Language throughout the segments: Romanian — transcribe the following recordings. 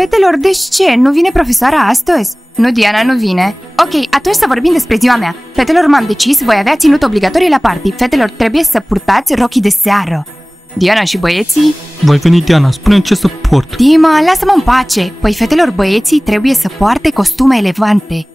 Fetelor, deci ce? Nu vine profesoara astăzi? Nu, Diana, nu vine. Ok, atunci să vorbim despre ziua mea. Fetelor, m-am decis, voi avea ținut obligatorii la party. Fetelor, trebuie să purtați rochii de seară. Diana și băieții? Voi veni, Diana, spune ce să port. Dima, lasă-mă în pace. Păi fetelor, băieții trebuie să poarte costume elevante.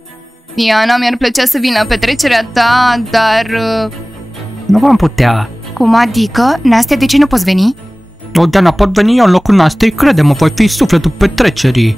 Diana, mi-ar plăcea să vin la petrecerea ta, dar... uh, Nu vom putea. Cum adică? Nastia, de ce nu poți veni? O, Diana, pot veni eu în locul Nastei, crede-mă, voi fi sufletul petrecerii.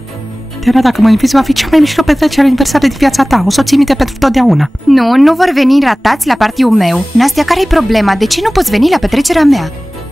Diana, dacă mă inviți, va fi cea mai mișto petrecere aniversare din viața ta. O să o ții minte pentru totdeauna. Nu, nu vor veni ratați la partiul meu. Nastia, care-i problema? De ce nu poți veni la petrecerea mea?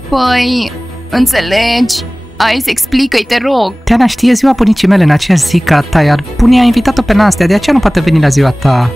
Păi, înțelegi? Hai să explică-i, te rog. Diana știe ziua bunicii mele în aceeași zi ca a ta, iar bunii a invitat-o pe Nastia, de aceea nu poate veni la ziua ta.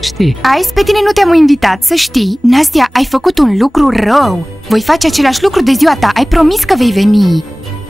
Știi? Azi pe tine nu te-am invitat, să știi. Nastia, ai făcut un lucru rău. Voi face același lucru de ziua ta, ai promis că vei veni.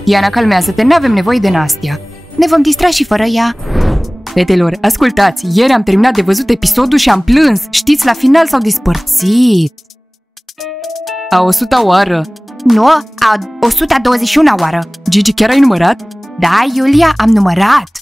Diana, calmează-te, nu avem nevoie de Nastia. Ne vom distra și fără ea. Fetelor, ascultați, ieri am terminat de văzut episodul și am plâns. Știți, la final s-au despărțit. A 100 oară. Nu, a 121 oară. Gigi, chiar ai numărat? Da, Iulia, am numărat.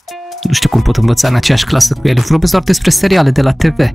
Nu știu cum pot învăța în aceeași clasă cu ele. Vorbesc doar despre seriale de la TV.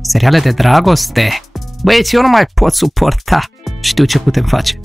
Seriale de dragoste. Băieți, eu nu mai pot suporta. Știu ce putem face.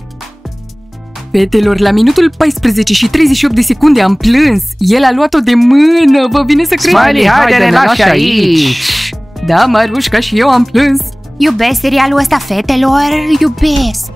Fetelor, la minutul 14 și 38 de secunde am plâns. El a luat-o de mână, vă vine să credeți? Smiley, haide, ne lași aici! Da, Marușca, și eu am plâns. Iubesc serialul ăsta, fetelor, iubesc.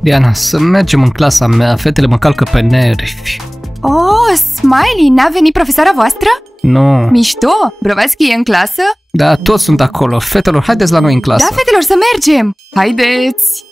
Diana, să mergem în clasa mea. Fetele mă calcă pe nervi. Oh, Smiley, n-a venit profesoara voastră? Nu. Mișto, Brovaschi e în clasă? Da, toți sunt acolo. Fetelor, haideți la noi în clasă. Da, fetelor, să mergem! Haideți!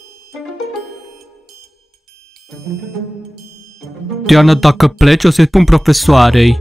Diana, dacă pleci, o să-i spun profesoarei.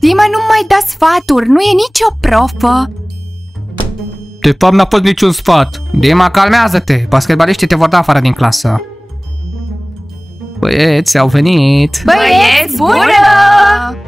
Dima, nu mai da sfaturi, nu e nicio profă. De fapt, n-a fost niciun sfat. Dima, calmează-te! Basketbaliștii te vor da afară din clasă. Băieți, au venit! Băieți, bună!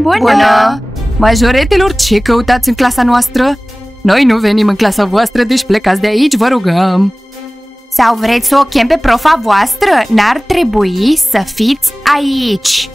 Bună! bună! Majoretelor, ce căutați în clasa noastră? Noi nu venim în clasa voastră, deci plecați de aici, vă rugăm. Sau vreți să o chem pe profa voastră? N-ar trebui să fiți aici.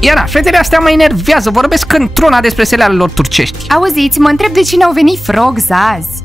Iana, fetele astea mă enervează, vorbesc într-una despre serialele lor turcești. Auziți, mă întreb de ce n-au venit frogs azi.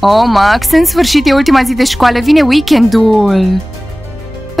Oh, Max, în sfârșit e ultima zi de școală, vine weekendul.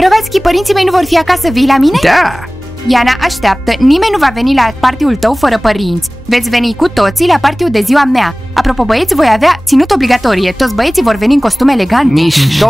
Provațchi, părinții mei nu vor fi acasă, vii la mine? Da! Iana, așteaptă, nimeni nu va veni la partiul tău fără părinți. Veți veni cu toții la partiul de ziua mea. Apropo, băieți, voi avea ținut obligatorie. Toți băieții vor veni în costume elegante. Mișto!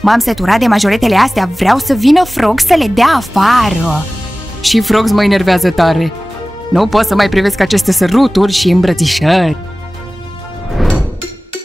M-am săturat de majoretele astea, vreau să vină Frog să le dea afară. Și Frogs mă enervează tare. Nu pot să mai privesc aceste săruturi și îmbrățișări.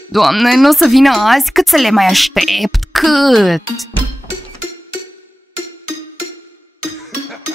Doamne, nu o să vină azi? Cât să le mai aștept? Cât?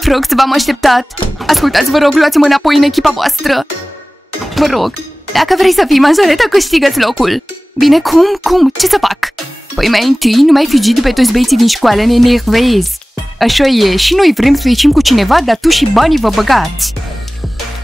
Frogs, v-am așteptat. Ascultați, vă rog, luați-mă înapoi în echipa voastră. Vă rog, dacă vrei să fii majoretă, câștigă-ți locul. Bine, cum? Cum? Ce să fac? Păi mai întâi nu mai fugi pe toți băieții din școală, ne enervezi. Așa e, și noi vrem să ieșim cu cineva, dar tu și banii vă băgați.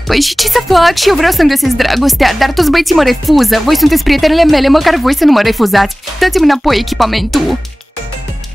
Păi și ce să fac? Și eu vreau să-mi găsesc dragostea, dar toți băieții mă refuză. Voi sunteți prietenele mele, măcar voi să nu mă refuzați. Dați-mi înapoi echipamentul.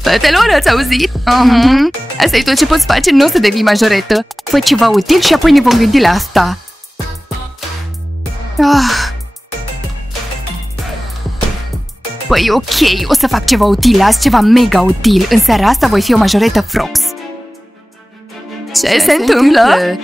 Fetelor, ați auzit? Uh-huh. Asta e tot ce poți face, nu o să devii majoretă. Fă ceva util și apoi ne vom gândi la asta. Ah. Păi ok, o să fac ceva util azi, ceva mega util. În seara asta voi fi o majoretă Frogs. Ce, ce se, se întâmplă? întâmplă?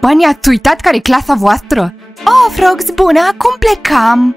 Bani, ați uitat care e clasa voastră? Oh, Frogs, bună, acum plecam.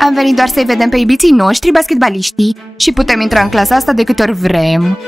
Am venit doar să-i vedem pe iubiții noștri, basketbaliștii, și putem intra în clasa asta de câte ori vrem.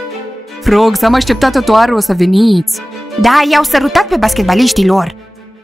Frogs, am așteptat o toară, o să veniți. Da, i-au sărutat pe basketbaliștii lor.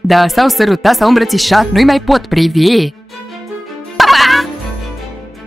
Da, s-au sărutat, s-au îmbrățișat, nu-i mai pot privi. Pa, pa!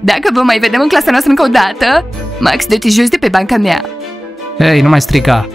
Dacă vă mai vedem în clasa noastră încă o dată, Max, dă-te jos de pe banca mea. Hei, nu mai striga.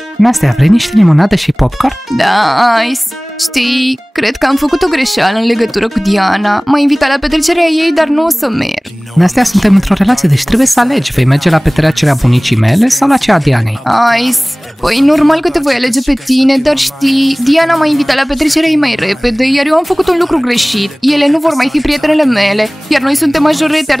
Nastia, vrei niște limonadă și popcorn? Da, Ice. Știi, cred că am făcut o greșeală în legătură cu Diana. M-a invitat la petrecerea ei, dar nu o să merg. Nastia, suntem într-o relație, deci trebuie să alegi. Vei merge la petrecerea bunicii mele sau la cea a Dianei? Ice, păi normal că te voi alege pe tine, dar știi, Diana m-a invitat la petrecerea ei mai repede, iar eu am făcut un lucru greșit. Ele nu vor mai fi prietenele mele, iar noi suntem majorete, ar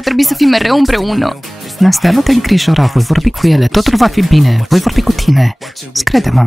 trebui să fim mereu împreună. Nastea, nu te îngrijora, voi vorbi cu ele, totul va fi bine, voi vorbi cu tine. Screde-mă.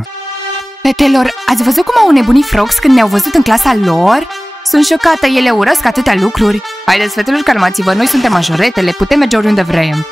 Fetelor, ați văzut cum au nebunit Frogs când ne-au văzut în clasa lor? Sunt șocată, ele urăsc atâtea lucruri. Haideți, fetelor, calmați-vă, noi suntem majoretele, putem merge oriunde vrem.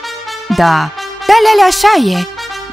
Da, da, Lele, așa e.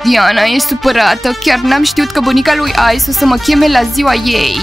Diana, ești supărată, chiar n-am știut că bunica lui Ice o să mă cheme la ziua ei.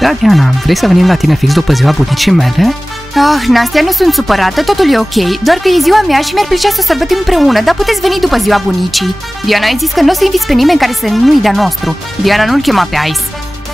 Da, Diana, vrei să venim la tine fix după ziua bunicii mele? Ah, Nastia, nu sunt supărată, totul e ok, doar că e ziua mea și mi-ar plăcea să sărbătim împreună, dar puteți veni după ziua bunicii. Diana, ai zis că nu o să inviți pe nimeni care să nu-i de nostru. Diana nu-l chema pe Ice.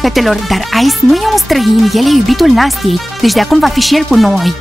Fetelor, dar Ice nu e un străin, el e iubitul Nastiei, deci de acum va fi și el cu noi.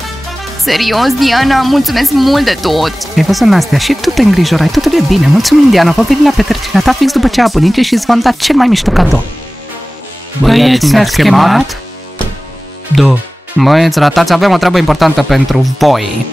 Serios, Diana, mulțumesc mult de tot! Ai văzut, Nastia, și tu te îngrijorai, totul e bine. Mulțumim, Diana, vă veni la petrecerea ta fix după ce a bunicii și îți vom da cel mai mișto cadou. Băieți, ne-ați chemat? Da. Băieți, ratați, avem o treabă importantă pentru voi.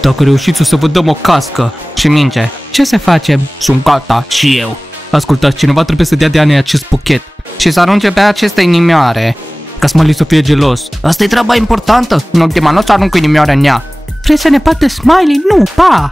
Dacă reușiți o să vă dăm o cască. Și minge. Ce se face? Sunt gata. Și eu. Ascultați, cineva trebuie să dea de anei acest pochet. Și să arunce pe aceste inimioare. Ca Smiley să fie gelos. Asta e treaba importantă. În ultima nu o să arunc inimioare în ea. Vrei să ne bate Smiley? Nu, pa!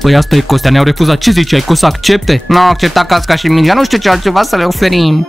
Păi asta e Costea, ne-au refuzat. Ce ziceai, că o să accepte? Nu au acceptat casca și mingea, nu știu ce altceva să le oferim.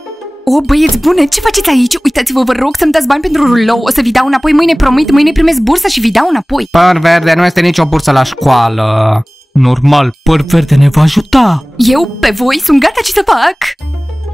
O, băieți bune, ce faceți aici? Uitați-vă, vă rog să-mi dați bani pentru rulou, o să vi dau înapoi mâine, promit, mâine primesc bursa și vi dau înapoi. Păr verde, nu este nicio bursă la școală. Normal, păr verde ne va ajuta. Eu, pe voi, sunt gata ce să fac.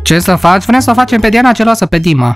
Ce să faci? Vrem să o facem pe Diana geloasă pe Dima.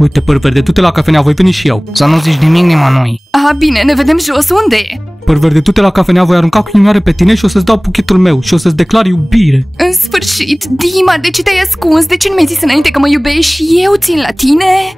Uite, păr verde, tu te la cafenea, voi veni și eu. Să nu zici nimic nimănui. A, bine, ne vedem jos, unde? Păr verde, tu te la cafenea, voi arunca cu inimioare pe tine și o să-ți dau puchetul meu și o să-ți declar iubire. În sfârșit, Dima, de ce te-ai ascuns? De ce nu mi-ai zis înainte că mă iubești și eu țin la tine?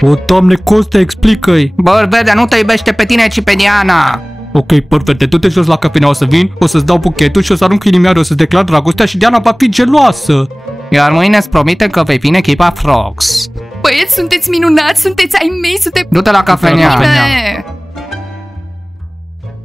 O, doamne, Costea, explică-i. Băr verde, nu te iubește pe tine, ci pe Diana. Ok, păr verde, tu te jos la cafenea, o să vin, o să-ți dau puchetul și o să arunc inimioare, o să-ți declar dragostea și Diana va fi geloasă. Iar mâine îți promite că vei fi în echipa Frogs. Băieți, sunteți minunați, sunteți ai mei, sunteți... Du-te la cafenea. Bine!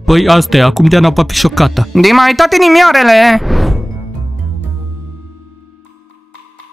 Păi asta e, acum Diana va fi șocată. Dima, ai toate inimioarele.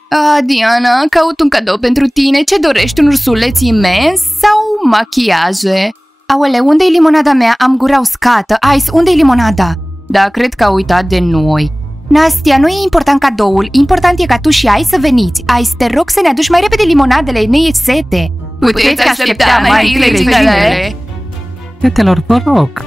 A, Diana, caut un cadou pentru tine. Ce dorești, un ursuleț imens sau machiaje? Aole, unde e limonada mea? Am gura uscată. Ice, unde e limonada? Da, cred că a uitat de noi. Nastia, nu e important cadoul, important e ca tu și ai să veniți. Ice, te rog să ne aduci mai repede limonadele, ne e sete. Puteți aștepta mai întâi reginele. Fetelor, vă rog.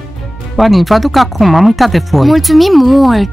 Banii, vă aduc acum, am uitat de voi. Mulțumim mult!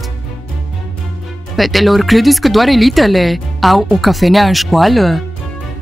Fetelor, credeți că doar elitele au o cafenea în școală?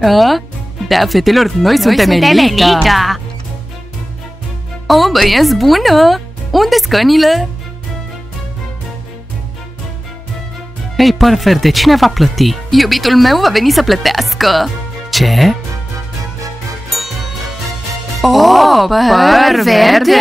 A? Da, fetelor, noi, suntem, elita. O, băieți, bună! unde scănile? Hei, păr verde, cine va plăti? Iubitul meu va veni să plătească. Ce? Oh, păr verde!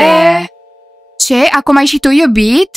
Ce? Acum ai și tu iubit?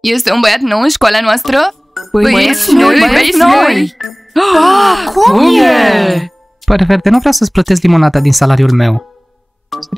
Este un băiat nou în școala noastră? Băieți noi, băieți noi! Ah, cum e? Păr verde, nu vreau să-ți plătesc limonada din salariul meu.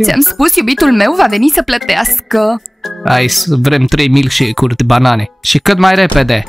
Ți-am spus, iubitul meu va veni să plătească. Hai, să vrem 3 milkshake-uri de banane. Și cât mai repede.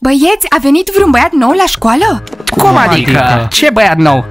Băieți, a venit vreun băiat nou la școală? Cum adică? Ce băiat nou?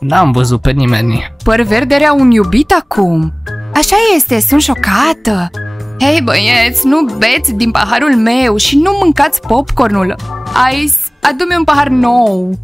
N-am văzut pe nimeni. Păr verde are un iubit acum. Așa este, sunt șocată. Hei băieți, nu beți din paharul meu și nu mâncați popcornul. Ice, adu-mi un pahar nou.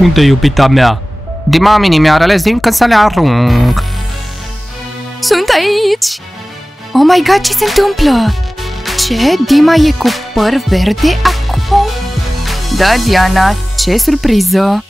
Unde e iubita mea? Dima minimiarele zic că să le arunc. Sunt aici! Oh my god, ce se întâmplă? Ce? Dima e cu păr verde acum? Da, Diana, ce surpriză!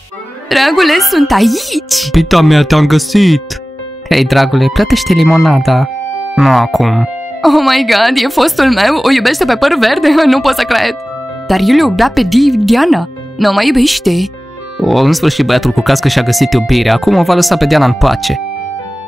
Dragule, sunt aici! Iubita mea, te-am găsit. Hei, dragule, plătește limonada. Nu acum. Oh my god, e fostul meu, o iubește pe păr verde, nu pot să cred! Dar el iubea pe Di Diana, nu mai iubește. O, în sfârșit băiatul cu cască și-a găsit iubirea. Acum o va lăsa pe Diana în pace.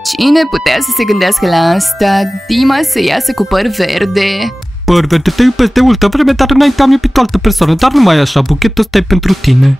Cine putea să se gândească la asta? Dima să iasă cu păr verde. Păr verde, te iubesc de multă vreme, dar înainte am iubit o altă persoană, dar nu mai e așa, buchetul ăsta e pentru tine.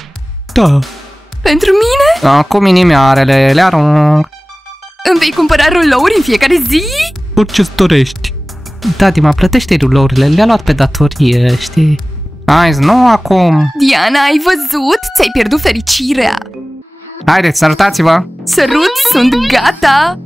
Da. Pentru mine? Acum inimioarele, le arunc. Îmi vei cumpăra rulouri în fiecare zi? Orice-ți dorești. Da, Dima, plătește rulourile, le-a luat pe datorie, știi? Hai, nu acum. Diana, ai văzut? Ți-ai pierdut fericirea. Haideți, sărutați-vă. Sărut, sunt gata!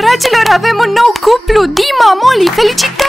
Dragilor, avem un nou cuplu, Dima, Molly, felicitări!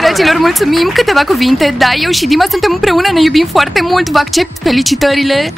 Dragilor, mulțumim! Câteva cuvinte, da, eu și Dima suntem împreună, ne iubim foarte mult, vă accept felicitările!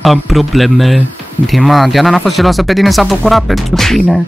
Am probleme. Dima, Diana n-a fost geloasă pe tine, s-a bucurat pentru tine.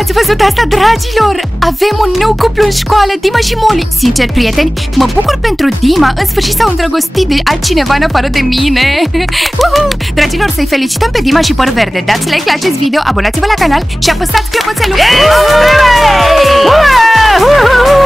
Ați văzut asta, dragilor? Avem un nou cuplu în școală, Dima și Molly. Sincer, prieteni, mă bucur pentru Dima. În sfârșit s-au îndrăgostit de altcineva în afară de mine. Uhu! Dragilor, să-i felicităm pe Dima și Păr Verde. Dați like la acest video, abonați-vă la canal și apăsați clopoțelul.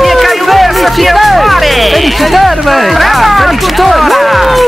Fiecare iubesc să fie mare! Felicitări, băi! Felicitări!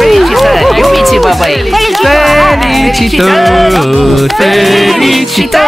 Felicitări! Iubiți-vă, băi! Felicitări! Felicitări!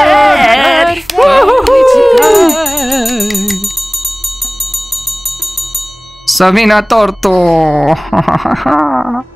Să vină tortul!